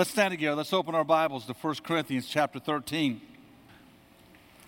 Let's stand together. Let's open our Bibles to 1 Corinthians chapter 13.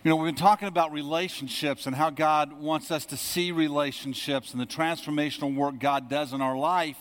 You know, we've been talking about relationships and how God wants us to see relationships and the transformational work God does in our life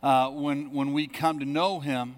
uh, when, when we come to know Him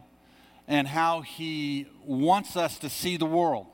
and how He wants us to see the world.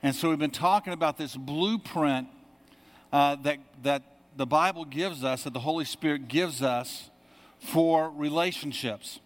And so we've been talking about this blueprint uh, that, that the Bible gives us, that the Holy Spirit gives us for relationships.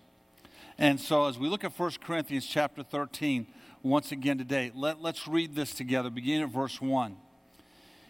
And so as we look at 1 Corinthians chapter 13, once again today, let, let's read this together, beginning at verse 1.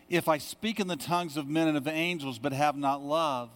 If I speak in the tongues of men and of angels, but have not love,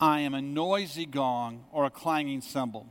I am a noisy gong or a clanging cymbal.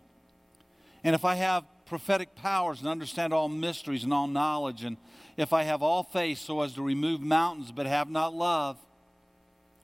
And if I have prophetic powers and understand all mysteries and all knowledge, and if I have all faith so as to remove mountains but have not love,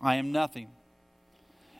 I am nothing.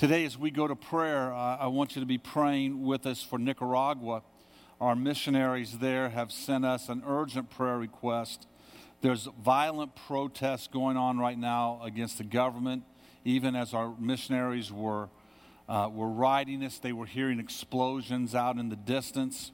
Today, as we go to prayer, uh, I want you to be praying with us for Nicaragua. Our missionaries there have sent us an urgent prayer request. There's violent protests going on right now against the government, even as our missionaries were uh, were riding us. They were hearing explosions out in the distance.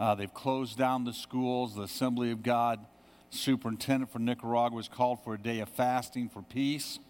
Uh, they've closed down the schools. The Assembly of God superintendent for Nicaragua has called for a day of fasting for peace.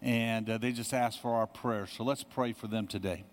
And uh, they just asked for our prayers. So let's pray for them today.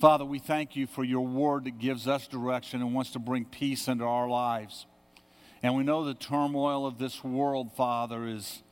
Father, we thank you for your word that gives us direction and wants to bring peace into our lives. And we know the turmoil of this world, Father, is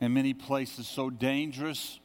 in many places so dangerous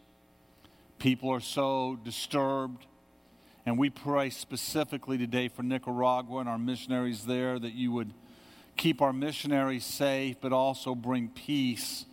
People are so disturbed. And we pray specifically today for Nicaragua and our missionaries there that you would keep our missionaries safe, but also bring peace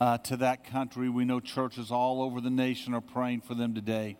uh, to that country. We know churches all over the nation are praying for them today.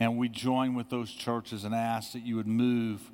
And we join with those churches and ask that you would move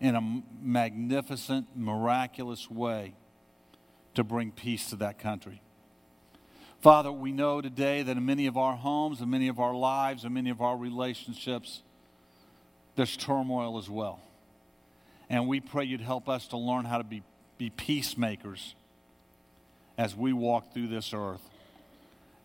in a magnificent, miraculous way to bring peace to that country. Father, we know today that in many of our homes in many of our lives in many of our relationships, there's turmoil as well. And we pray you'd help us to learn how to be, be peacemakers as we walk through this earth.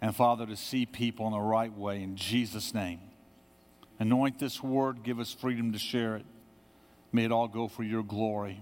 And Father, to see people in the right way in Jesus' name. Anoint this word, give us freedom to share it. May it all go for your glory.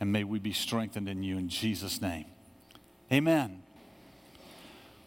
And may we be strengthened in you in Jesus' name. Amen.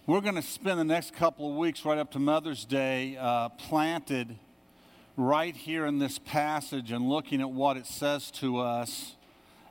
We're going to spend the next couple of weeks right up to Mother's Day uh, planted right here in this passage and looking at what it says to us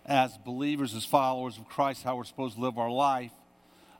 as believers, as followers of Christ, how we're supposed to live our life.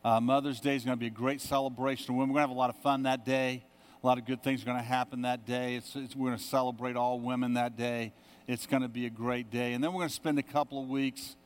Uh, Mother's Day is going to be a great celebration. We're going to have a lot of fun that day. A lot of good things are going to happen that day. It's, it's, we're going to celebrate all women that day. It's going to be a great day. And then we're going to spend a couple of weeks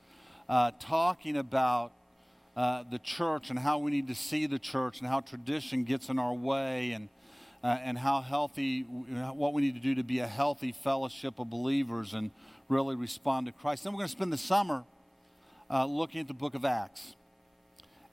uh, talking about uh, the church and how we need to see the church and how tradition gets in our way and, uh, and how healthy, what we need to do to be a healthy fellowship of believers and really respond to Christ. Then we're going to spend the summer uh, looking at the book of Acts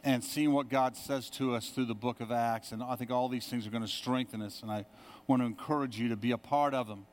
and seeing what God says to us through the book of Acts. And I think all these things are going to strengthen us, and I want to encourage you to be a part of them.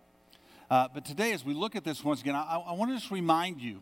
Uh, but today, as we look at this once again, I, I want to just remind you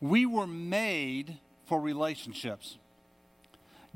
we were made for relationships.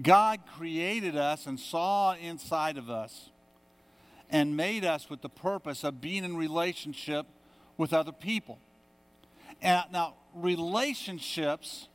God created us and saw inside of us and made us with the purpose of being in relationship with other people. And now, relationships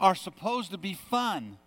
are supposed to be fun.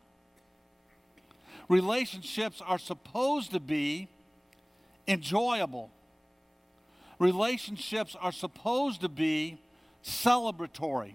Relationships are supposed to be enjoyable. Relationships are supposed to be celebratory.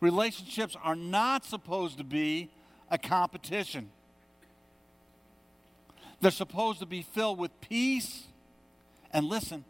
Relationships are not supposed to be a competition. They're supposed to be filled with peace. And listen,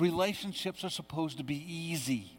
relationships are supposed to be easy.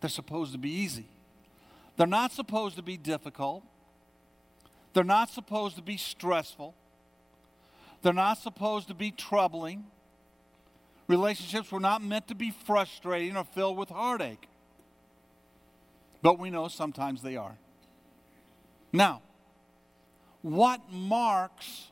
They're supposed to be easy. They're not supposed to be difficult. They're not supposed to be stressful. They're not supposed to be troubling. Relationships were not meant to be frustrating or filled with heartache. But we know sometimes they are. Now, what marks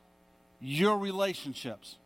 your relationships?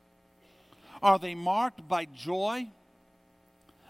Are they marked by joy?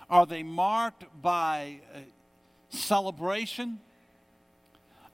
Are they marked by uh, celebration?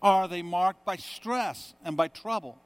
Are they marked by stress and by trouble?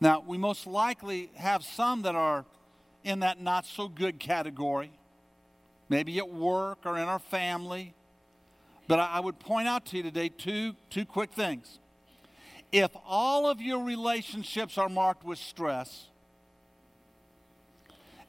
Now, we most likely have some that are in that not so good category, maybe at work or in our family. But I would point out to you today two, two quick things. If all of your relationships are marked with stress,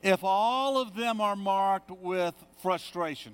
if all of them are marked with frustration,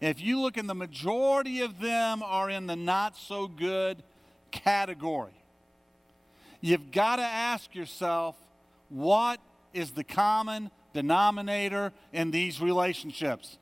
if you look in the majority of them are in the not so good category, you've got to ask yourself what is the common denominator in these relationships?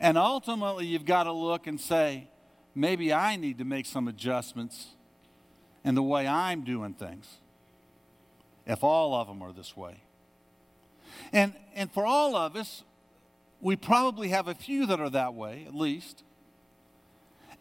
And ultimately, you've got to look and say, maybe I need to make some adjustments in the way I'm doing things, if all of them are this way. And, and for all of us, we probably have a few that are that way, at least.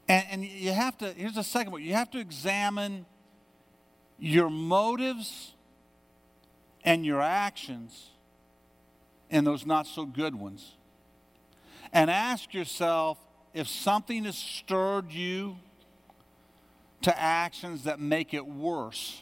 And, and you have to, here's the second one you have to examine your motives and your actions in those not so good ones. And ask yourself if something has stirred you to actions that make it worse.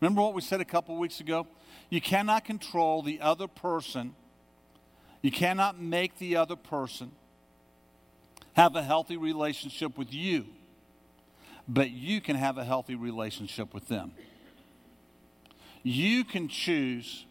Remember what we said a couple weeks ago? You cannot control the other person you cannot make the other person have a healthy relationship with you, but you can have a healthy relationship with them. You can choose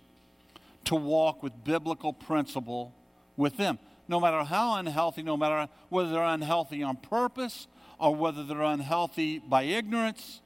to walk with biblical principle with them, no matter how unhealthy, no matter whether they're unhealthy on purpose or whether they're unhealthy by ignorance.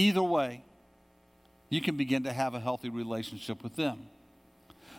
Either way, you can begin to have a healthy relationship with them.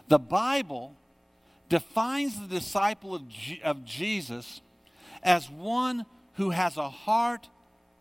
The Bible defines the disciple of, G- of Jesus as one who has a heart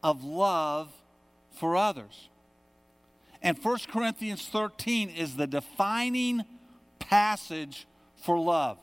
of love for others. And 1 Corinthians 13 is the defining passage for love.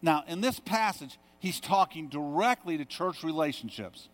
Now, in this passage, he's talking directly to church relationships.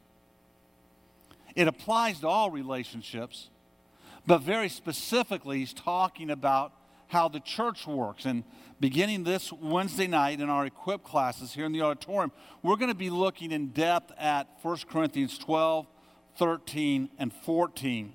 It applies to all relationships, but very specifically, he's talking about how the church works. And beginning this Wednesday night in our equip classes here in the auditorium, we're going to be looking in depth at 1 Corinthians 12, 13, and 14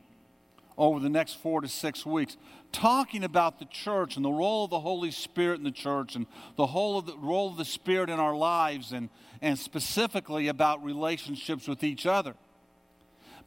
over the next four to six weeks, talking about the church and the role of the Holy Spirit in the church and the whole of the role of the Spirit in our lives and, and specifically about relationships with each other.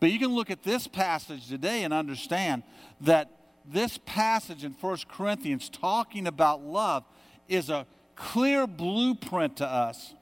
But you can look at this passage today and understand that this passage in 1 Corinthians talking about love is a clear blueprint to us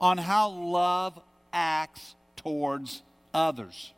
on how love acts towards others,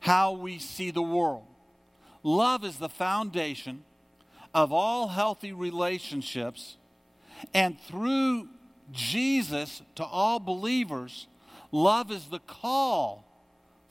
how we see the world. Love is the foundation of all healthy relationships, and through Jesus to all believers, love is the call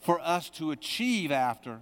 for us to achieve after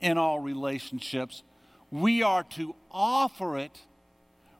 in all relationships. We are to offer it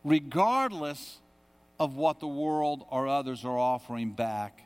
regardless of what the world or others are offering back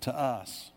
to us.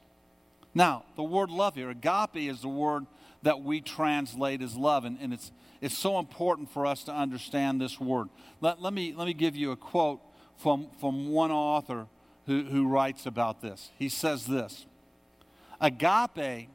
Now, the word love here, agape, is the word that we translate as love, and, and it's, it's so important for us to understand this word. Let, let, me, let me give you a quote from, from one author who, who writes about this. He says this Agape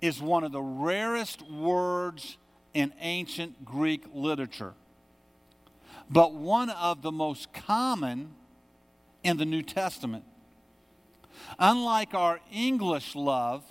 is one of the rarest words in ancient Greek literature, but one of the most common in the New Testament. Unlike our English love,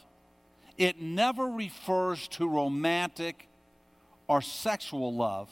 it never refers to romantic or sexual love,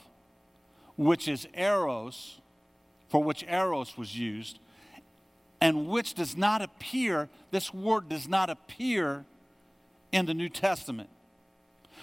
which is eros, for which eros was used, and which does not appear, this word does not appear in the New Testament.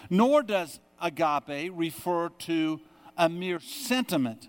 Nor does agape refer to a mere sentiment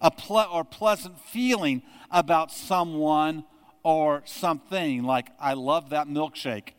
a ple- or pleasant feeling about someone or something, like, I love that milkshake.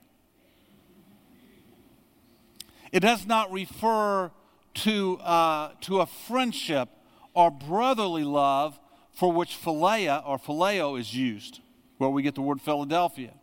It does not refer to, uh, to a friendship or brotherly love for which philia or phileo is used, where we get the word Philadelphia.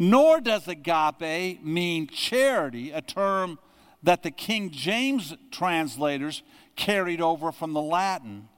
Nor does agape mean charity, a term that the King James translators carried over from the Latin.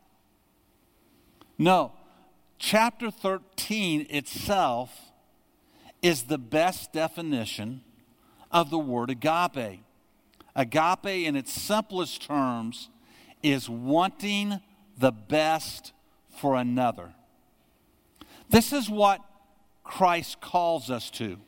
No, chapter 13 itself is the best definition of the word agape. Agape, in its simplest terms, is wanting the best for another. This is what Christ calls us to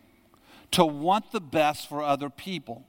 to want the best for other people,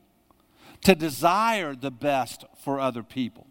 to desire the best for other people.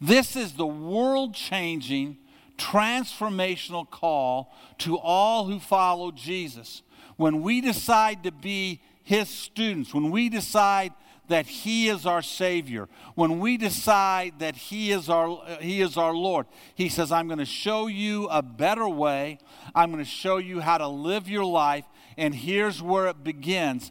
This is the world changing, transformational call to all who follow Jesus. When we decide to be his students, when we decide that he is our savior. When we decide that he is our he is our lord he says i'm going to show you a better way. I'm going to show you how to live your life. And here's where it begins.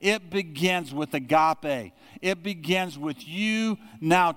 It begins with agape. It begins with you now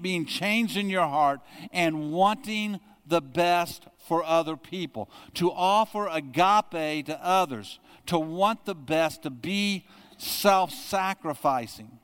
being changed in your heart and wanting the best for other people. To offer agape to others. To want the best to be self sacrificing.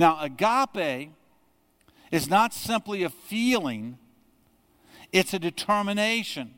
Now, agape is not simply a feeling, it's a determination.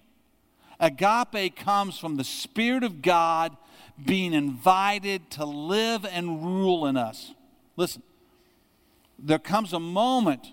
Agape comes from the Spirit of God being invited to live and rule in us. Listen, there comes a moment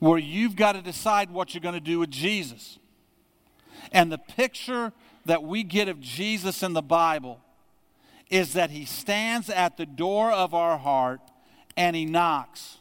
where you've got to decide what you're going to do with Jesus. And the picture that we get of Jesus in the Bible is that he stands at the door of our heart and he knocks.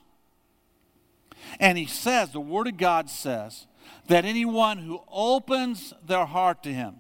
And he says, the Word of God says, that anyone who opens their heart to him,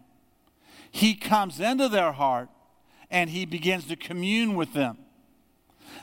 he comes into their heart and he begins to commune with them.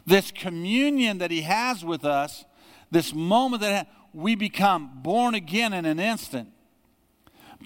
This communion that he has with us, this moment that we become born again in an instant,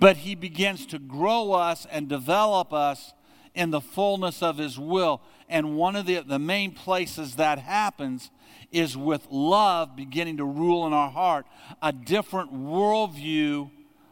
but he begins to grow us and develop us in the fullness of his will. And one of the, the main places that happens is with love beginning to rule in our heart, a different worldview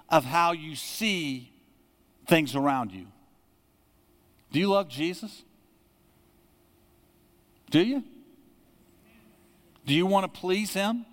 of how you see things around you. Do you love Jesus? Do you? Do you want to please him?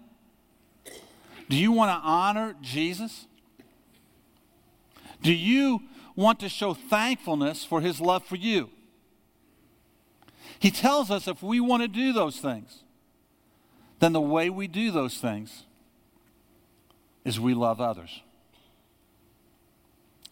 Do you want to honor Jesus? Do you want to show thankfulness for his love for you. He tells us if we want to do those things, then the way we do those things is we love others.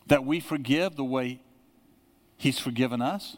That we forgive the way he's forgiven us.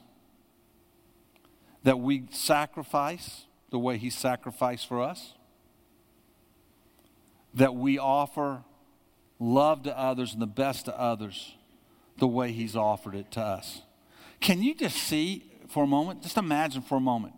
That we sacrifice the way he sacrificed for us. That we offer love to others and the best to others the way He's offered it to us. Can you just see for a moment, just imagine for a moment,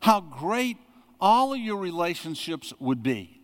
how great all of your relationships would be,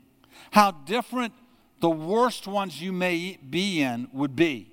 how different the worst ones you may be in would be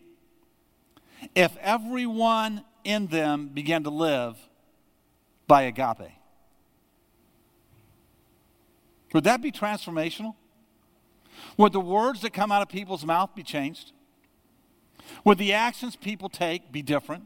if everyone in them began to live by agape. Would that be transformational? Would the words that come out of people's mouth be changed? Would the actions people take be different?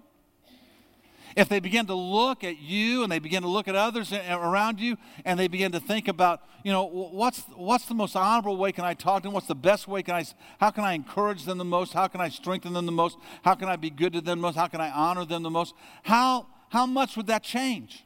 If they begin to look at you and they begin to look at others around you and they begin to think about, you know, what's, what's the most honorable way can I talk to them? What's the best way can I, how can I encourage them the most? How can I strengthen them the most? How can I be good to them the most? How can I honor them the most? How, how much would that change?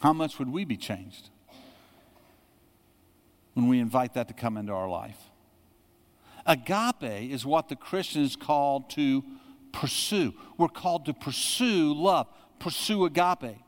How much would we be changed when we invite that to come into our life? Agape is what the Christian is called to pursue. We're called to pursue love, pursue agape.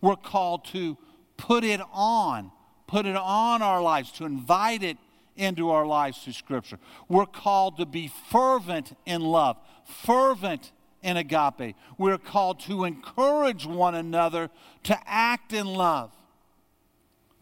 We're called to put it on, put it on our lives, to invite it into our lives through Scripture. We're called to be fervent in love, fervent in agape. We're called to encourage one another to act in love,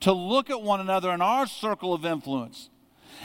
to look at one another in our circle of influence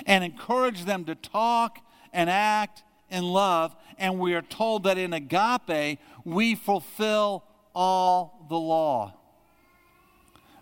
and encourage them to talk and act in love. And we are told that in agape, we fulfill all the law.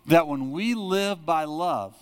that when we live by love,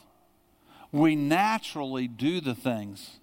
we naturally do the things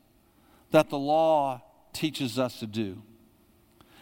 that the law teaches us to do.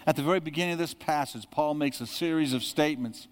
At the very beginning of this passage, Paul makes a series of statements,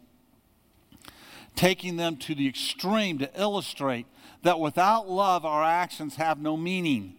taking them to the extreme to illustrate that without love, our actions have no meaning.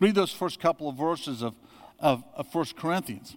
Read those first couple of verses of, of, of 1 Corinthians.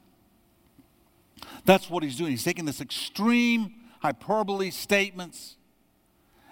That's what he's doing. He's taking this extreme hyperbole statements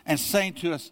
and saying to us,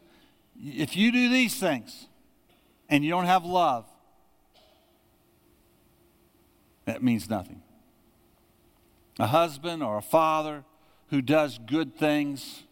if you do these things and you don't have love, that means nothing. A husband or a father who does good things,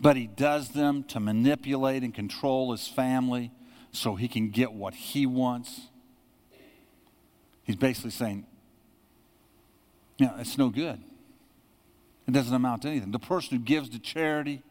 but he does them to manipulate and control his family so he can get what he wants. He's basically saying, know, it's no good. It doesn't amount to anything. The person who gives to charity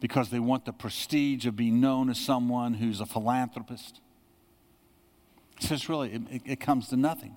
because they want the prestige of being known as someone who's a philanthropist, it says really, it, it comes to nothing.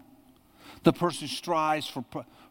The person who strives for,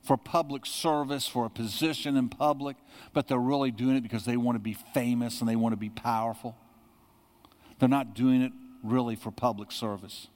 for public service, for a position in public, but they're really doing it because they want to be famous and they want to be powerful. They're not doing it really for public service.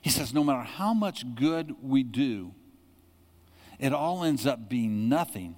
He says, no matter how much good we do, it all ends up being nothing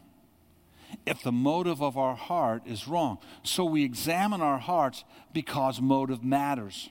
if the motive of our heart is wrong. So we examine our hearts because motive matters.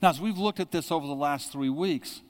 Now, as we've looked at this over the last three weeks,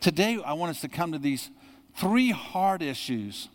today I want us to come to these three hard issues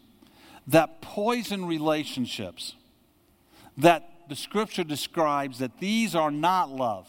that poison relationships, that the scripture describes that these are not love.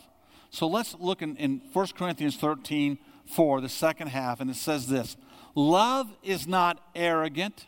So let's look in, in 1 Corinthians 13 4, the second half, and it says this Love is not arrogant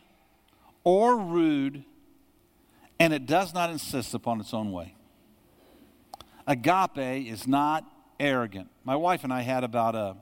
or rude, and it does not insist upon its own way. Agape is not arrogant. My wife and I had about a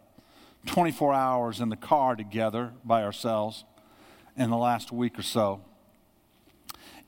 24 hours in the car together by ourselves in the last week or so.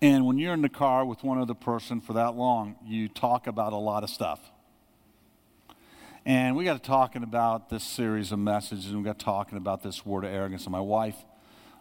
And when you're in the car with one other person for that long, you talk about a lot of stuff. And we got to talking about this series of messages, and we got talking about this word of arrogance. And my wife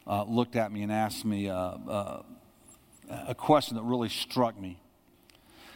uh, looked at me and asked me uh, uh, a question that really struck me.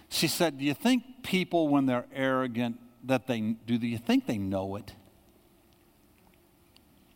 She said, "Do you think people, when they're arrogant, that they do? Do you think they know it?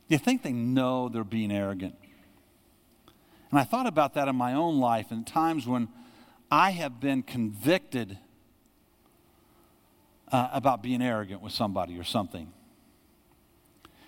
You think they know they're being arrogant?" And I thought about that in my own life, and times when I have been convicted uh, about being arrogant with somebody or something.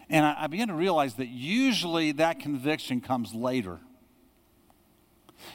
And I, I began to realize that usually that conviction comes later.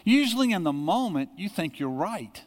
Usually in the moment, you think you're right.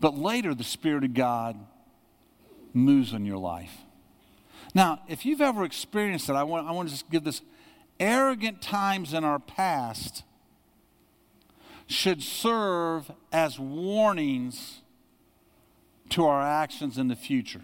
But later, the Spirit of God moves in your life. Now, if you've ever experienced it, I want, I want to just give this arrogant times in our past should serve as warnings to our actions in the future.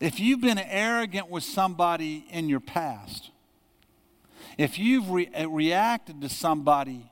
If you've been arrogant with somebody in your past, if you've re- uh, reacted to somebody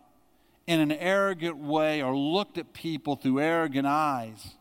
in an arrogant way or looked at people through arrogant eyes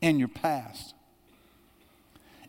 in your past,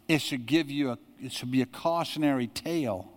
it should give you a it should be a cautionary tale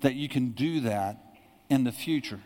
that you can do that in the future.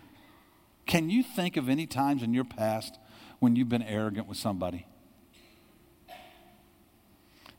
Can you think of any times in your past when you've been arrogant with somebody?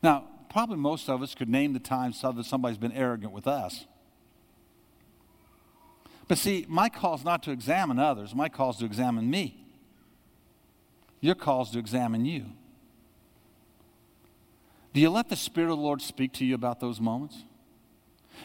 Now, probably most of us could name the times that somebody's been arrogant with us. But see, my call is not to examine others, my call is to examine me. Your call is to examine you. Do you let the Spirit of the Lord speak to you about those moments?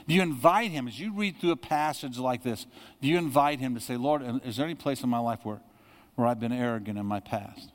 Do you invite Him, as you read through a passage like this, do you invite Him to say, Lord, is there any place in my life where where I've been arrogant in my past?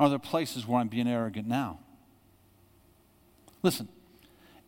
Are there places where I'm being arrogant now? Listen,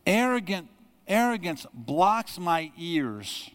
arrogant, arrogance blocks my ears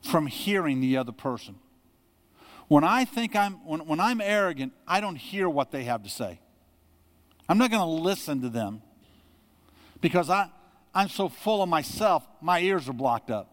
from hearing the other person. When I think I'm, when, when I'm arrogant, I don't hear what they have to say. I'm not going to listen to them because I, I'm so full of myself, my ears are blocked up.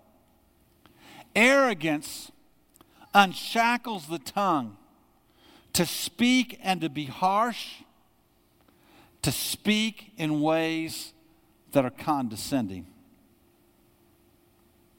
Arrogance unshackles the tongue to speak and to be harsh, to speak in ways that are condescending.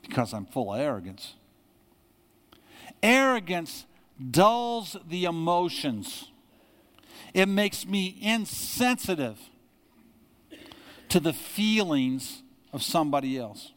because I'm full of arrogance. Arrogance dulls the emotions, it makes me insensitive to the feelings of somebody else.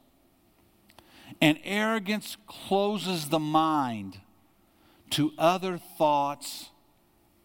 And arrogance closes the mind to other thoughts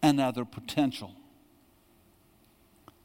and other potential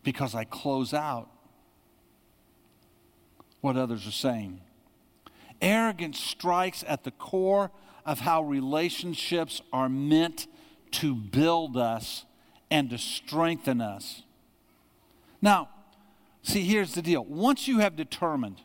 because I close out what others are saying. Arrogance strikes at the core of how relationships are meant to build us and to strengthen us. Now, see, here's the deal. Once you have determined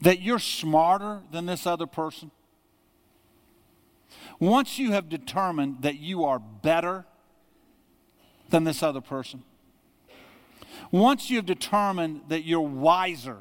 that you're smarter than this other person, once you have determined that you are better than this other person, once you have determined that you're wiser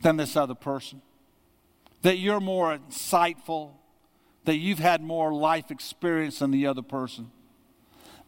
than this other person, that you're more insightful, that you've had more life experience than the other person.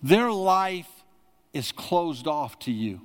Their life is closed off to you.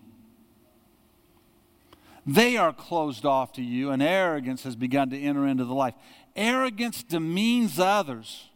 They are closed off to you, and arrogance has begun to enter into the life. Arrogance demeans others,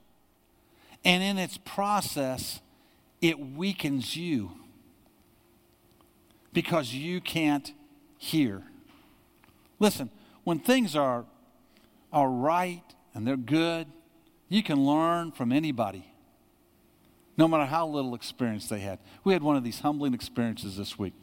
and in its process, it weakens you because you can't hear. Listen, when things are, are right and they're good, you can learn from anybody, no matter how little experience they had. We had one of these humbling experiences this week.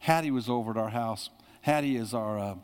Hattie was over at our house. Hattie is our, uh,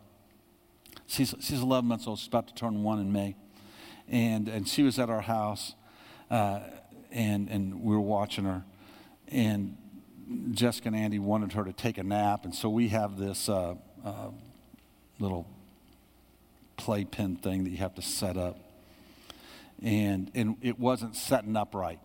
she's, she's 11 months old. She's about to turn one in May. And, and she was at our house, uh, and, and we were watching her. And Jessica and Andy wanted her to take a nap, and so we have this uh, uh, little playpen thing that you have to set up. And, and it wasn't setting up right.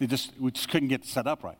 It just, we just couldn't get set up right.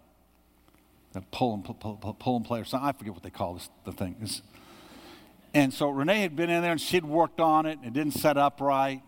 The pull and, pull, pull, pull and play or something. I forget what they call this, the thing. It's, and so Renee had been in there and she'd worked on it. It didn't set up right.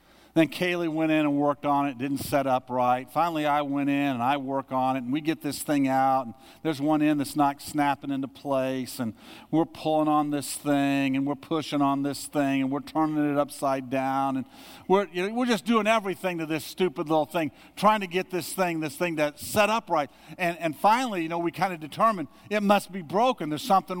Then Kaylee went in and worked on it, didn't set up right. Finally, I went in and I work on it, and we get this thing out. And there's one end that's not snapping into place, and we're pulling on this thing, and we're pushing on this thing, and we're turning it upside down, and we're you know, we're just doing everything to this stupid little thing, trying to get this thing, this thing to set up right. And and finally, you know, we kind of determined it must be broken. There's something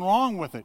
wrong with it.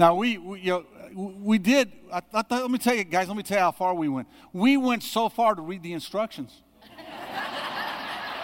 Now we, we you know we did, I, I let me tell you, guys, let me tell you how far we went. We went so far to read the instructions.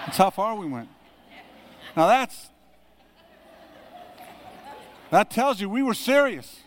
that's how far we went. Now that's, that tells you we were serious.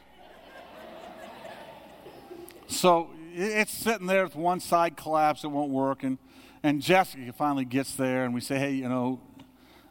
So it's sitting there with one side collapsed, it won't work. And, and Jessica finally gets there, and we say, hey, you know,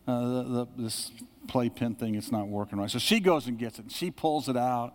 uh, the, the, this playpen thing, it's not working right. So she goes and gets it, and she pulls it out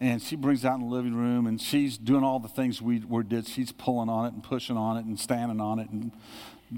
and she brings it out in the living room and she's doing all the things we, we did. She's pulling on it and pushing on it and standing on it and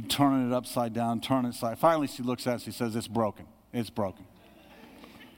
turning it upside down, turning it side. Finally, she looks at it. She says, "It's broken. It's broken.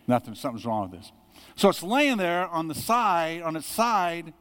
Nothing. Something's wrong with this." So it's laying there on the side, on its side,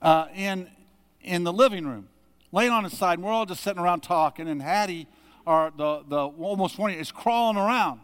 uh, in in the living room, laying on its side. And we're all just sitting around talking, and Hattie, our the the almost twenty, is crawling around.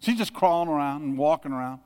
She's just crawling around and walking around.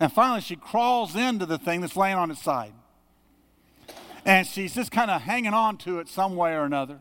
And finally, she crawls into the thing that's laying on its side. And she's just kind of hanging on to it some way or another.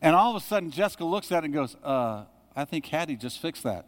And all of a sudden, Jessica looks at it and goes, uh, I think Hattie just fixed that.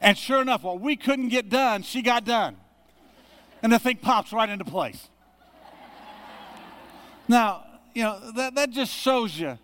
and sure enough, what we couldn't get done, she got done. And the thing pops right into place. Now, you know, that, that just shows you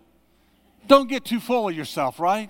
don't get too full of yourself, right?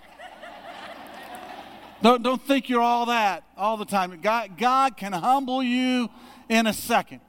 Don't, don't think you're all that all the time. God, God can humble you in a second.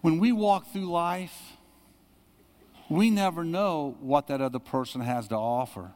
When we walk through life, we never know what that other person has to offer.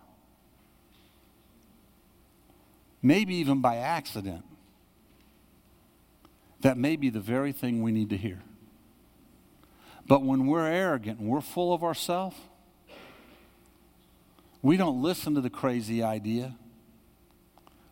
Maybe even by accident. That may be the very thing we need to hear. But when we're arrogant and we're full of ourselves, we don't listen to the crazy idea.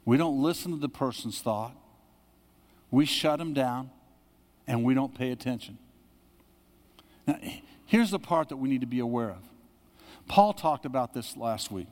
We don't listen to the person's thought. We shut them down and we don't pay attention. Now, here's the part that we need to be aware of. Paul talked about this last week.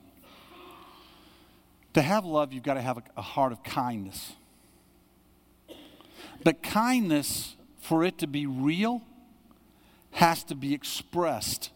To have love, you've got to have a, heart of kindness. But kindness, for it to be real, has to be expressed.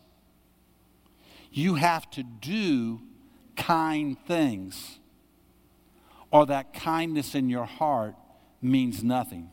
You have to do kind things, or that kindness in your heart means nothing.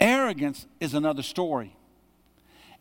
Arrogance is another story.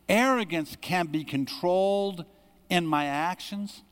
Arrogance can be controlled in my actions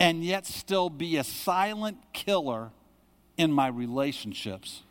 and yet still be a silent killer in my relationships.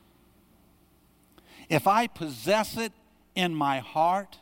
If I possess it in my heart,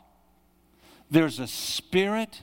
there's a spirit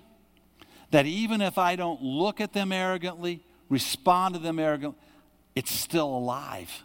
that even if I don't look at them arrogantly, respond to them arrogantly, it's still alive.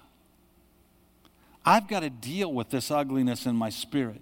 I've got to deal with this ugliness in my spirit.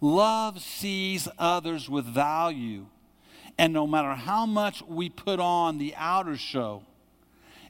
Love sees others with value. And no matter how much we put on the outer show,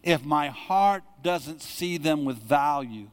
if my heart doesn't see them with value,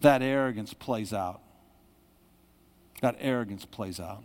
that arrogance plays out. That arrogance plays out.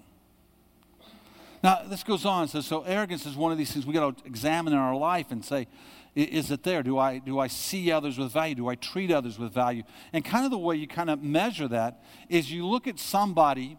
Now, this goes on. So, so arrogance is one of these things we got to examine in our life and say, is it there? Do I, do I see others with value? Do I treat others with value? And kind of the way you kind of measure that is you look at somebody,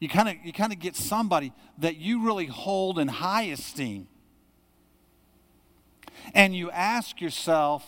you kind of, you kind of get somebody that you really hold in high esteem. And you ask yourself,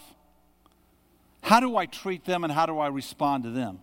how do I treat them and how do I respond to them?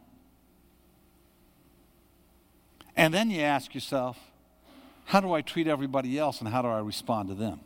And then you ask yourself, how do I treat everybody else and how do I respond to them?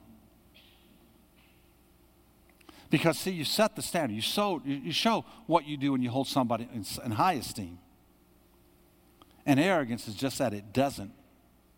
Because, see, you set the standard. You show, you show what you do when you hold somebody in, in high esteem. And arrogance is just that it doesn't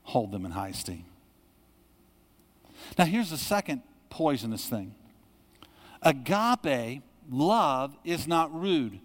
hold them in high esteem. Now, here's the second poisonous thing agape love is not rude.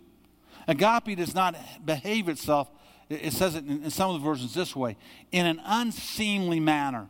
Agape does not behave itself, it says it in some of the versions this way, in an unseemly manner.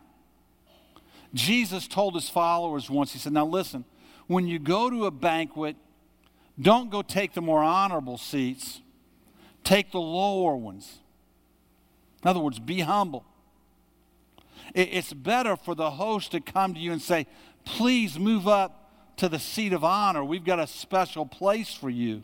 Jesus told his followers once, he said, Now listen, when you go to a banquet, don't go take the more honorable seats, take the lower ones. In other words, be humble. It's better for the host to come to you and say, Please move up to the seat of honor. We've got a special place for you.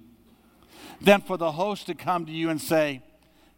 Than for the host to come to you and say,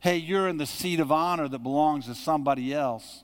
Hey, you're in the seat of honor that belongs to somebody else.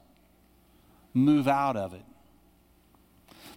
Move out of it.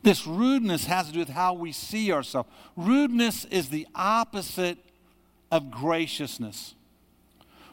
This rudeness has to do with how we see ourselves. Rudeness is the opposite of graciousness.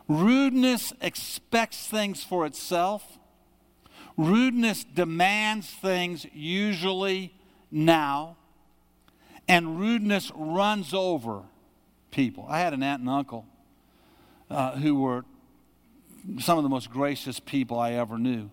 Rudeness expects things for itself. Rudeness demands things usually now. And rudeness runs over people. I had an aunt and uncle uh, who were some of the most gracious people I ever knew.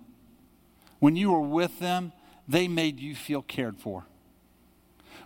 When you were with them, they made you feel cared for.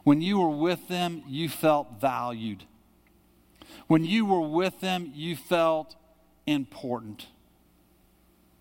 When you were with them, you felt valued. When you were with them, you felt important.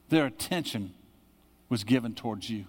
Their attention was given towards you.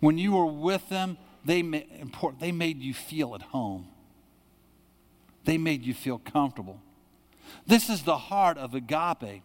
When you were with them, they, they made you feel at home. They made you feel comfortable. This is the heart of agape.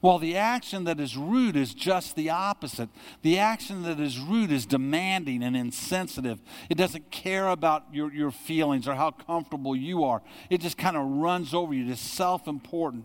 While the action that is rude is just the opposite. The action that is rude is demanding and insensitive. It doesn't care about your, your feelings or how comfortable you are, it just kind of runs over you. It's self important.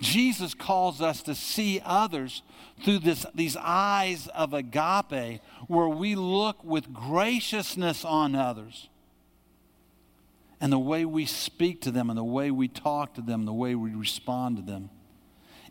Jesus calls us to see others through this, these eyes of agape, where we look with graciousness on others. And the way we speak to them, and the way we talk to them, the way we respond to them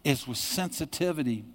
is with sensitivity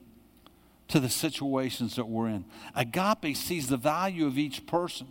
to the situations that we're in. Agape sees the value of each person.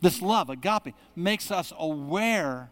This love, agape, makes us aware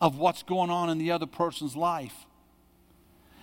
of what's going on in the other person's life.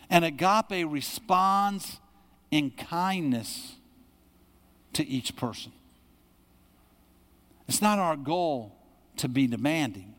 And agape responds in kindness to each person. It's not our goal to be demanding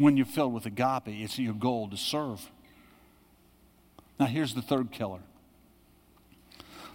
when you're filled with agape, it's your goal to serve. Now, here's the third killer.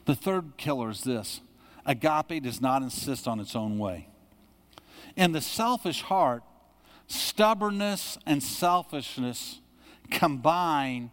The third killer is this agape does not insist on its own way. In the selfish heart, stubbornness and selfishness combine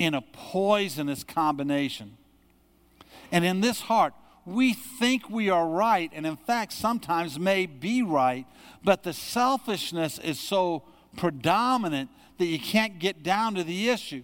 in a poisonous combination. And in this heart, we think we are right, and in fact, sometimes may be right, but the selfishness is so predominant that you can't get down to the issue.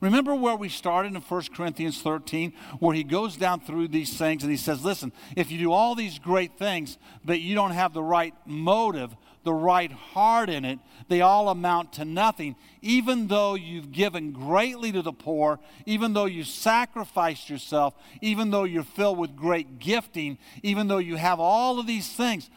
Remember where we started in 1 Corinthians 13, where he goes down through these things and he says, Listen, if you do all these great things, but you don't have the right motive, the right heart in it, they all amount to nothing. Even though you've given greatly to the poor, even though you sacrificed yourself, even though you're filled with great gifting, even though you have all of these things,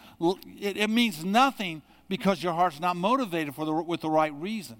it, it means nothing because your heart's not motivated for the, with the right reason.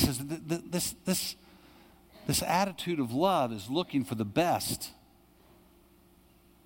He says, this, this, this attitude of love is looking for the best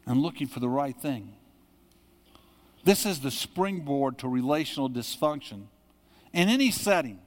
and looking for the right thing. This is the springboard to relational dysfunction. In any setting,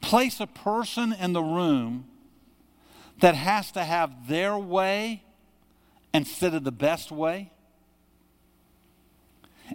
place a person in the room that has to have their way instead of the best way,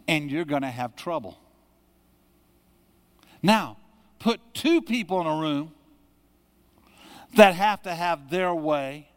and you're going to have trouble. Now, put two people in a room that have to have their way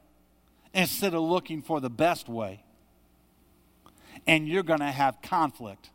instead of looking for the best way. And you're going to have conflict.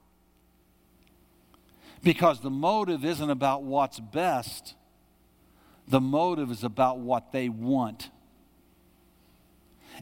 Because the motive isn't about what's best, the motive is about what they want.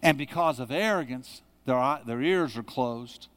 And because of arrogance, their, their ears are closed.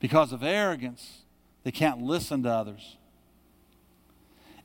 Because of arrogance, they can't listen to others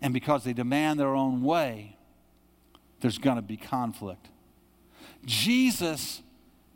and because they demand their own way, there's going to be conflict. Jesus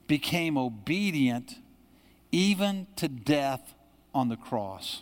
became obedient even to death on the cross.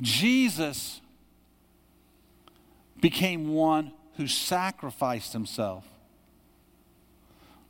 Jesus became one who sacrificed himself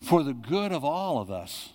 for the good of all of us.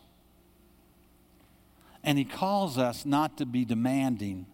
And he calls us not to be demanding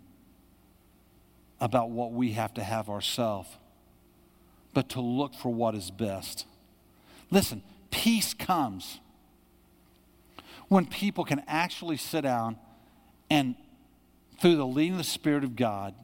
about what we have to have ourselves, but to look for what is best. Listen, peace comes when people can actually sit down and, through the leading of the Spirit of God,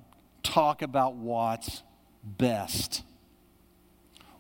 talk about what's best.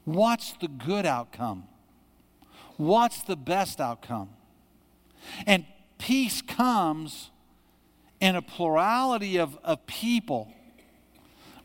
What's the good outcome? What's the best outcome? And peace comes in a plurality of, of people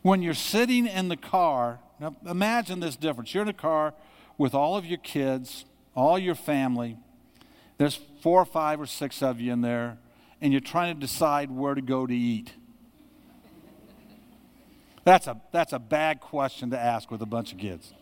when you're sitting in the car, now imagine this difference. You're in a car with all of your kids, all your family. There's four or five or six of you in there, and you're trying to decide where to go to eat. That's a, that's a bad question to ask with a bunch of kids.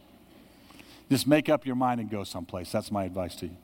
Just make up your mind and go someplace. That's my advice to you.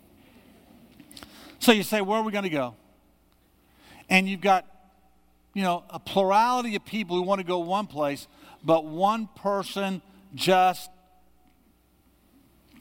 So you say, Where are we going to go? And you've got you know, a plurality of people who want to go one place, but one person just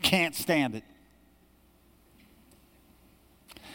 can't stand it.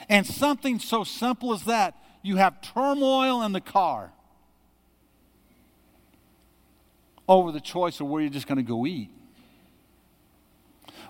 And something so simple as that, you have turmoil in the car over the choice of where you're just going to go eat.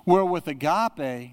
Where with agape,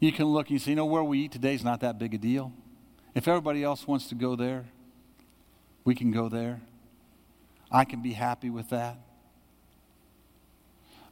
you can look and you say, you know, where we eat today is not that big a deal. If everybody else wants to go there, we can go there. I can be happy with that.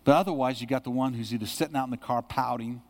But otherwise, you got the one who's either sitting out in the car pouting.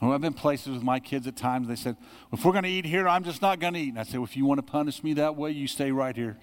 Well, I've been places with my kids at times. They said, well, "If we're going to eat here, I'm just not going to eat." And I said, well, "If you want to punish me that way, you stay right here.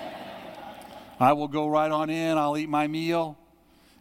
I will go right on in. I'll eat my meal,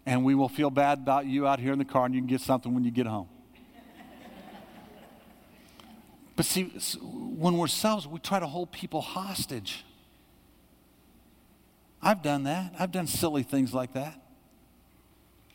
and we will feel bad about you out here in the car, and you can get something when you get home." But see, when we're selves, we try to hold people hostage. I've done that. I've done silly things like that.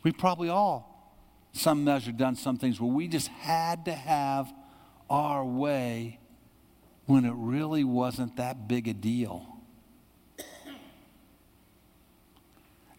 We probably all, some measure, done some things where we just had to have our way when it really wasn't that big a deal.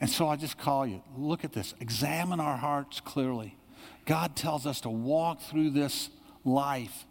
And so I just call you look at this, examine our hearts clearly. God tells us to walk through this life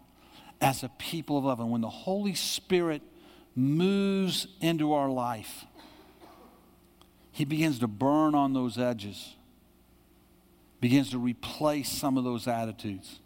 as a people of love. And when the Holy Spirit moves into our life, He begins to burn on those edges, begins to replace some of those attitudes,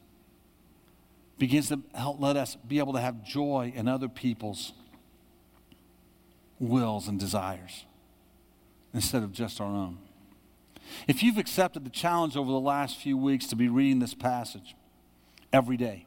begins to help let us be able to have joy in other people's wills and desires instead of just our own. If you've accepted the challenge over the last few weeks to be reading this passage every day,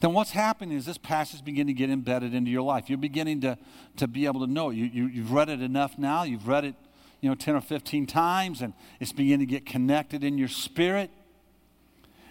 then what's happening is this passage is beginning to get embedded into your life. You're beginning to, to be able to know it. You, you, you've read it enough now. You've read it, you know, 10 or 15 times, and it's beginning to get connected in your spirit.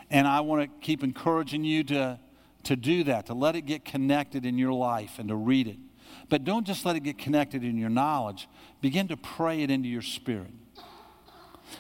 And I want to keep encouraging you to, to do that, to let it get connected in your life and to read it. But don't just let it get connected in your knowledge. Begin to pray it into your spirit.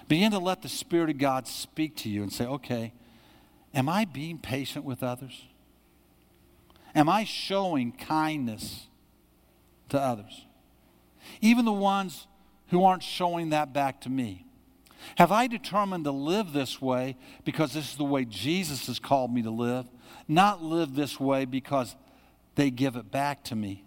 Begin to let the Spirit of God speak to you and say, okay, am I being patient with others? Am I showing kindness to others? Even the ones who aren't showing that back to me. Have I determined to live this way because this is the way Jesus has called me to live? Not live this way because they give it back to me.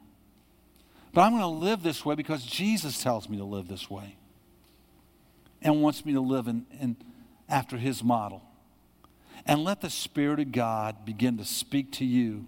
But I'm going to live this way because Jesus tells me to live this way and wants me to live in, in, after his model. And let the Spirit of God begin to speak to you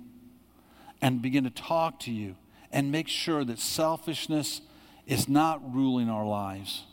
and begin to talk to you and make sure that selfishness is not ruling our lives,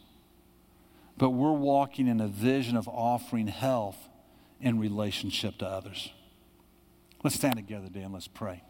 but we're walking in a vision of offering health in relationship to others. Let's stand together, Dan. Let's pray.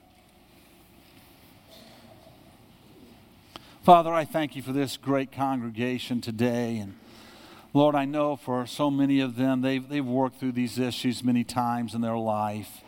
Father, I thank you for this great congregation today. And Lord, I know for so many of them, they've, they've worked through these issues many times in their life.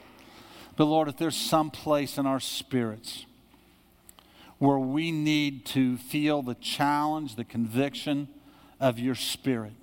But Lord, if there's some place in our spirits where we need to feel the challenge, the conviction of your spirit,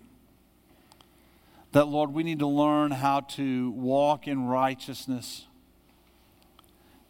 that Lord, we need to learn how to walk in righteousness,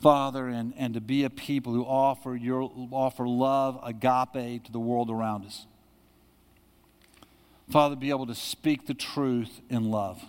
Father, and, and to be a people who offer, your, offer love, agape to the world around us. Father, be able to speak the truth in love.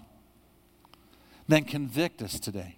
Then convict us today.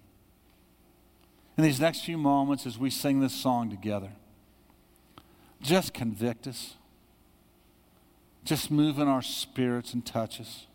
In these next few moments, as we sing this song together, just convict us. Just move in our spirits and touch us.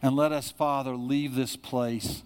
And let us, Father, leave this place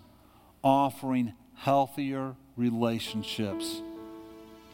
offering healthier relationships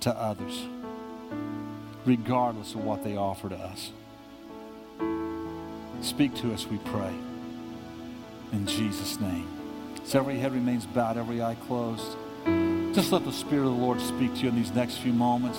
to others, regardless of what they offer to us. Speak to us, we pray. In Jesus' name. Every head remains bowed, every eye closed, just let the Spirit of the Lord speak to you in these next few moments.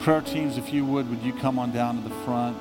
Prayer teams, if you would, would you come on down to the front?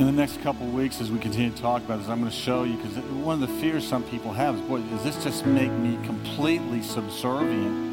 In the next couple weeks, as we continue to talk about this, I'm going to show you because one of the fears some people have is, boy, does this just make me completely subservient?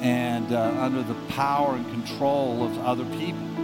and uh, under the power and control of other people.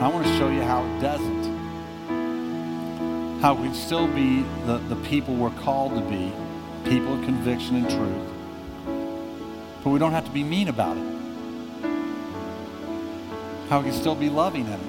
I want to show you how it doesn't. How we can still be the, the people we're called to be, people of conviction and truth. But we don't have to be mean about it. How we can still be loving in it.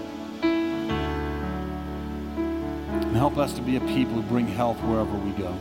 And help us to be a people who bring health wherever we go.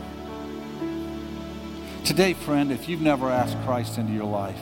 Today, friend, if you've never asked Christ into your life,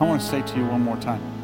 I want to say to you one more time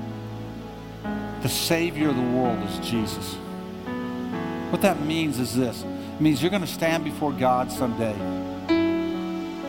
the Savior of the world is Jesus. What that means is this it means you're going to stand before God someday.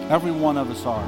Every one of us are.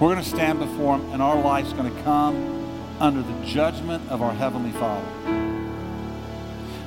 We're going to stand before Him, and our life's going to come under the judgment of our Heavenly Father.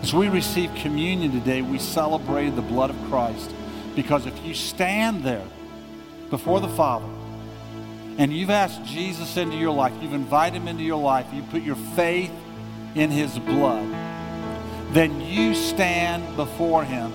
As we receive communion today, we celebrate the blood of Christ because if you stand there before the Father, and you've asked Jesus into your life, you've invited him into your life, you put your faith in his blood, then you stand before him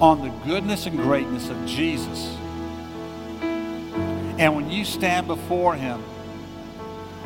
on the goodness and greatness of Jesus. And when you stand before him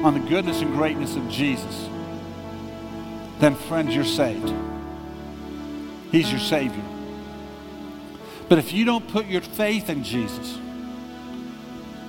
on the goodness and greatness of Jesus, then, friends, you're saved. He's your Savior. But if you don't put your faith in Jesus,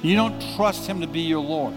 you don't trust Him to be your Lord.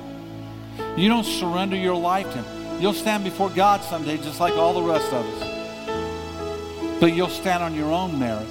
You don't surrender your life to Him. You'll stand before God someday just like all the rest of us. But you'll stand on your own merit.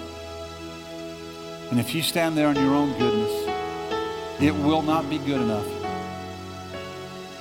And if you stand there on your own goodness, it will not be good enough.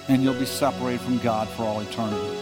And you'll be separated from God for all eternity.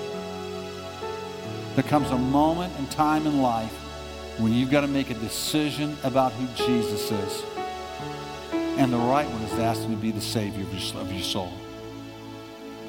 There comes a moment and time in life when you've got to make a decision about who Jesus is. And the right one is to ask him to be the Savior of your, of your soul.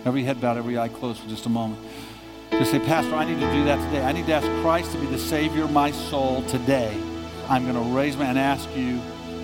Every head bowed, every eye closed for just a moment. Just say, Pastor, I need to do that today. I need to ask Christ to be the Savior of my soul today. I'm going to raise my hand and ask you,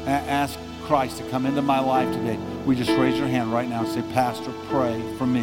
ask Christ to come into my life today. We just raise your hand right now and say, Pastor, pray for me.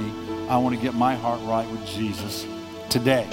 I want to get my heart right with Jesus today,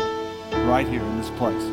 right here in this place.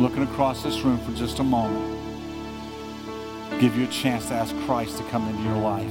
Looking across this room for just a moment. Give you a chance to ask Christ to come into your life.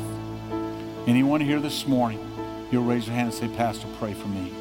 Anyone here this morning, you'll raise your hand and say, Pastor, pray for me.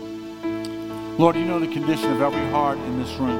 Lord, you know the condition of every heart in this room.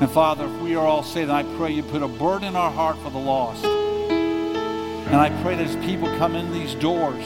And Father, if we are all saved, I pray you put a burden in our heart for the lost. And I pray that as people come in these doors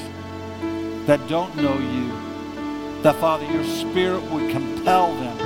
that don't know you, that Father, your spirit would compel them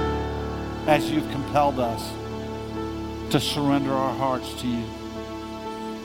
as you've compelled us to surrender our hearts to you.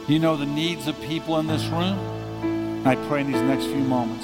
You know the needs of people in this room. And I pray in these next few moments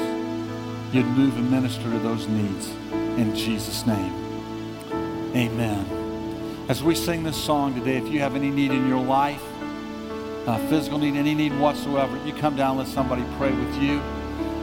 you'd move and minister to those needs. In Jesus' name. Amen. As we sing this song today, if you have any need in your life, uh, physical need, any need whatsoever, you come down, let somebody pray with you.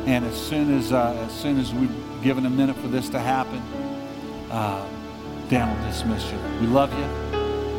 And as soon as, uh, as soon as we've given a minute for this to happen, uh, Dan will dismiss you. We love you.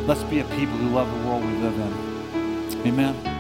Let's be a people who love the world we live in. Amen.